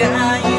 sky